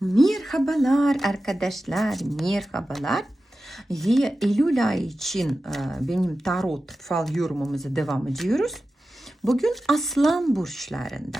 Merhabalar arkadaşlar, merhabalar. Eylül ayı için e, benim tarot fal yorumumuza devam ediyoruz. Bugün aslan burçlarında.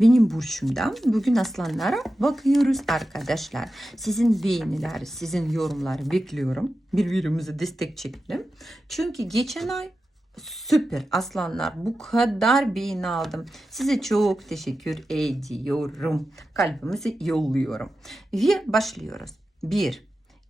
Benim burçumdan bugün aslanlara bakıyoruz arkadaşlar. Sizin beğeniler, sizin yorumları bekliyorum. Birbirimize destek çekelim. Çünkü geçen ay Süper aslanlar bu kadar beğeni aldım. Size çok teşekkür ediyorum. Kalbimizi yolluyorum. Ve başlıyoruz. 1.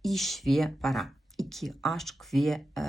İş ve para. 2. Aşk ve e,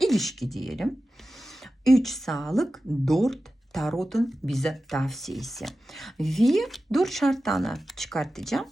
ilişki diyelim. 3. Sağlık. 4. Tarot'un bize tavsiyesi. Ve 4 şartını çıkartacağım.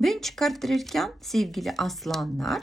Ben çıkartırken sevgili aslanlar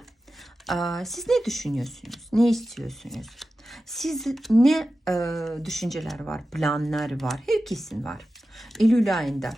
siz ne düşünüyorsunuz? Ne istiyorsunuz? Siz ne e, düşünceler var, planlar var, herkesin var. Eylül ayında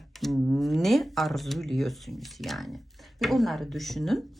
ne arzuluyorsunuz yani? Ve onları düşünün.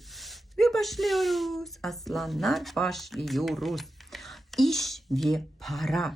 Ve başlıyoruz. Aslanlar başlıyoruz. İş ve para.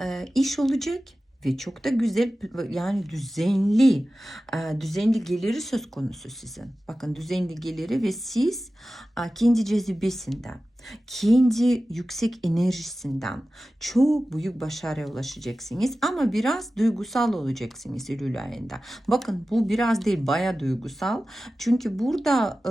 E, iş olacak ve çok da güzel yani düzenli e, düzenli geliri söz konusu sizin. Bakın düzenli geliri ve siz e, kendi cezibesinden kendi yüksek enerjisinden çok büyük başarıya ulaşacaksınız ama biraz duygusal olacaksınız Eylül ayında. Bakın bu biraz değil baya duygusal çünkü burada e,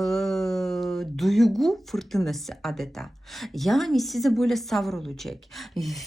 duygu fırtınası adeta. Yani size böyle savrulacak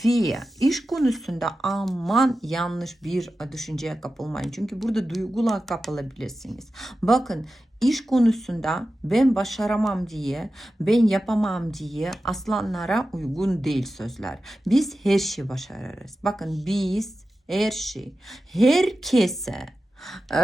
ve iş konusunda aman yanlış bir düşünceye kapılmayın. Çünkü burada duygula kapılabilirsiniz. Bakın iş konusunda ben başaramam diye, ben yapamam diye aslanlara uygun değil sözler. Biz her şeyi başarırız. Bakın biz her şey, herkese e,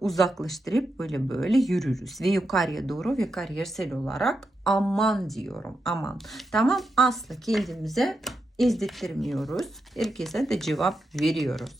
uzaklaştırıp böyle böyle yürürüz ve yukarıya doğru ve kariyersel olarak aman diyorum aman. Tamam asla kendimize izlettirmiyoruz. Herkese de cevap veriyoruz.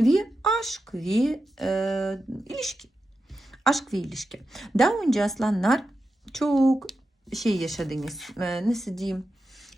Ve aşk ve e, ilişki. Aşk ve ilişki. Daha önce aslanlar çok şey yaşadınız. E, nasıl diyeyim?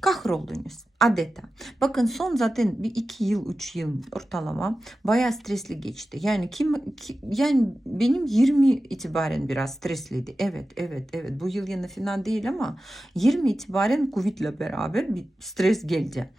kahroldunuz adeta. Bakın son zaten bir iki yıl, üç yıl ortalama bayağı stresli geçti. Yani kim, ki, yani benim 20 itibaren biraz stresliydi. Evet, evet, evet. Bu yıl yine final değil ama 20 itibaren Covid'le beraber bir stres geldi.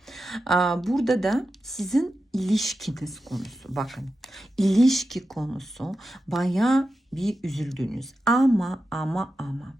Burada da sizin ilişkiniz konusu. Bakın ilişki konusu bayağı bir üzüldünüz. Ama ama ama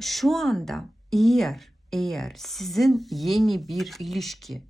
şu anda eğer eğer sizin yeni bir ilişki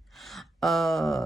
e,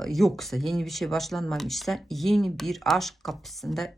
yoksa yeni bir şey başlanmamışsa yeni bir aşk kapısında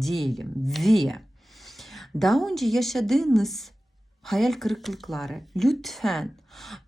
diyelim ve daha önce yaşadığınız hayal kırıklıkları lütfen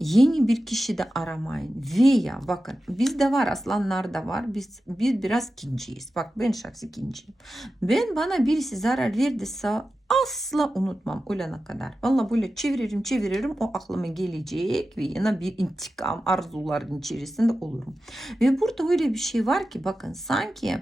yeni bir kişi de aramayın veya bakın bizde var aslanlar da var biz bir biraz kinciyiz bak ben şahsi kinciyim ben bana birisi zarar verdiyse asla unutmam ölene kadar. Valla böyle çeviririm çeviririm o aklıma gelecek ve yine bir intikam arzuların içerisinde olurum. Ve burada öyle bir şey var ki bakın sanki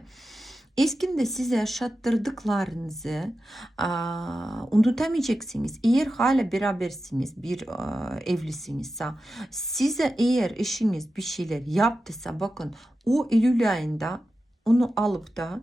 eskinde size yaşattırdıklarınızı a, unutamayacaksınız. Eğer hala berabersiniz, bir a, evlisinizse, size eğer eşiniz bir şeyler yaptıysa bakın o Eylül ayında onu alıp da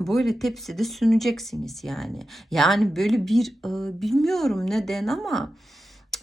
böyle tepside suneceksiniz yani. Yani böyle bir e, bilmiyorum neden ama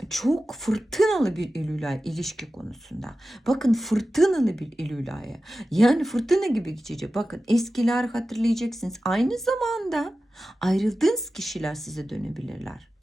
çok fırtınalı bir Eylül ayı ilişki konusunda. Bakın fırtınalı bir Eylül ayı. Yani fırtına gibi geçecek. Bakın eskiler hatırlayacaksınız. Aynı zamanda ayrıldığınız kişiler size dönebilirler.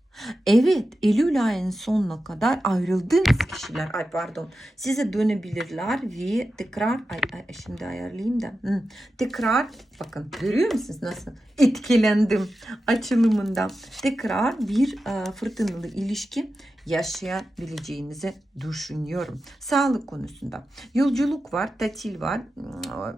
Evet, Eylül ayının sonuna kadar ayrıldığınız kişiler, ay pardon, size dönebilirler ve tekrar, ay, ay şimdi ayarlayayım da, hı, tekrar, bakın görüyor musunuz nasıl etkilendim açılımından. Tekrar bir e, fırtınalı ilişki yaşayabileceğinizi düşünüyorum. Sağlık konusunda yolculuk var, tatil var.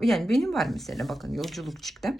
Yani benim var mesela bakın yolculuk çıktı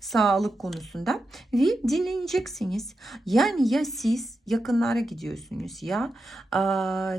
sağlık konusunda ve dinleneceksiniz. Yani ya siz yakınlara gidiyorsunuz ya e,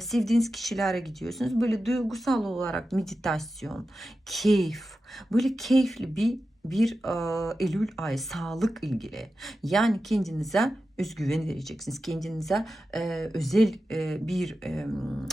sevdiğiniz kişilere gidiyorsunuz. Böyle duygusal olarak meditasyon, keyif, böyle keyifli bir bir e, Eylül ayı sağlık ilgili. Yani kendinize özgüven vereceksiniz. Kendinize e, özel e, bir e,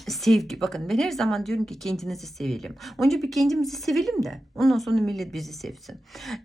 sevgi. Bakın ben her zaman diyorum ki kendinizi sevelim. Önce bir kendimizi sevelim de ondan sonra millet bizi sevsin.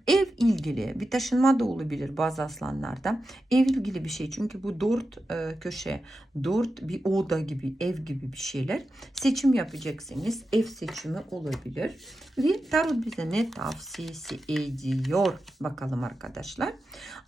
Ev ilgili bir taşınma da olabilir bazı aslanlarda. Ev ilgili bir şey. Çünkü bu dört e, köşe, dört bir oda gibi, ev gibi bir şeyler. Seçim yapacaksınız. Ev seçimi olabilir. Ve tarot bize ne tavsiyesi ediyor bakalım arkadaşlar.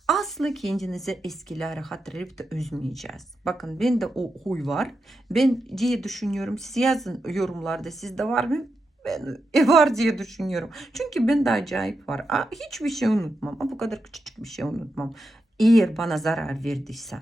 Asla kendinize hatırlayıp da üzmeyeceğiz. Bakın ben de o huy var. Ben diye düşünüyorum. Siz yazın yorumlarda sizde var mı? Ben e, var diye düşünüyorum. Çünkü ben de acayip var. Aa, hiçbir şey unutmam. Aa, bu kadar küçücük bir şey unutmam. Eğer bana zarar verdiyse.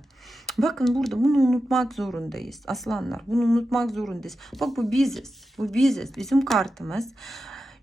Bakın burada bunu unutmak zorundayız. Aslanlar bunu unutmak zorundayız. Bak bu biziz. Bu biziz. Bizim kartımız.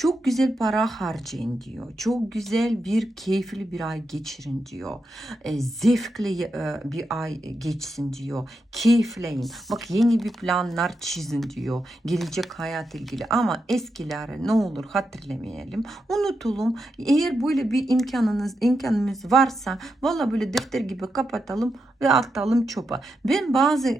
Çok güzel para harcayın diyor. Çok güzel bir keyifli bir ay geçirin diyor. E, zevkle e, bir ay geçsin diyor. Keyifleyin. Bak yeni bir planlar çizin diyor. Gelecek hayat ilgili. Ama eskileri ne olur hatırlamayalım. Unutulum. Eğer böyle bir imkanınız imkanımız varsa valla böyle defter gibi kapatalım ve atalım çöpe. Ben bazı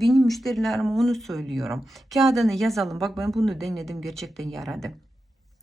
benim müşterilerime onu söylüyorum. Kağıdına yazalım. Bak ben bunu denedim gerçekten yaradı.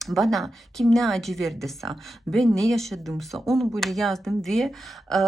Bana kim ne acı verdiyse, ben ne yaşadımsa onu böyle yazdım ve e,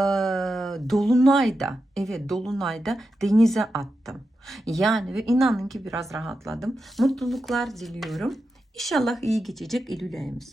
dolunayda, evet dolunayda denize attım. Yani ve inanın ki biraz rahatladım. Mutluluklar diliyorum. İnşallah iyi geçecek Eylül ayımız.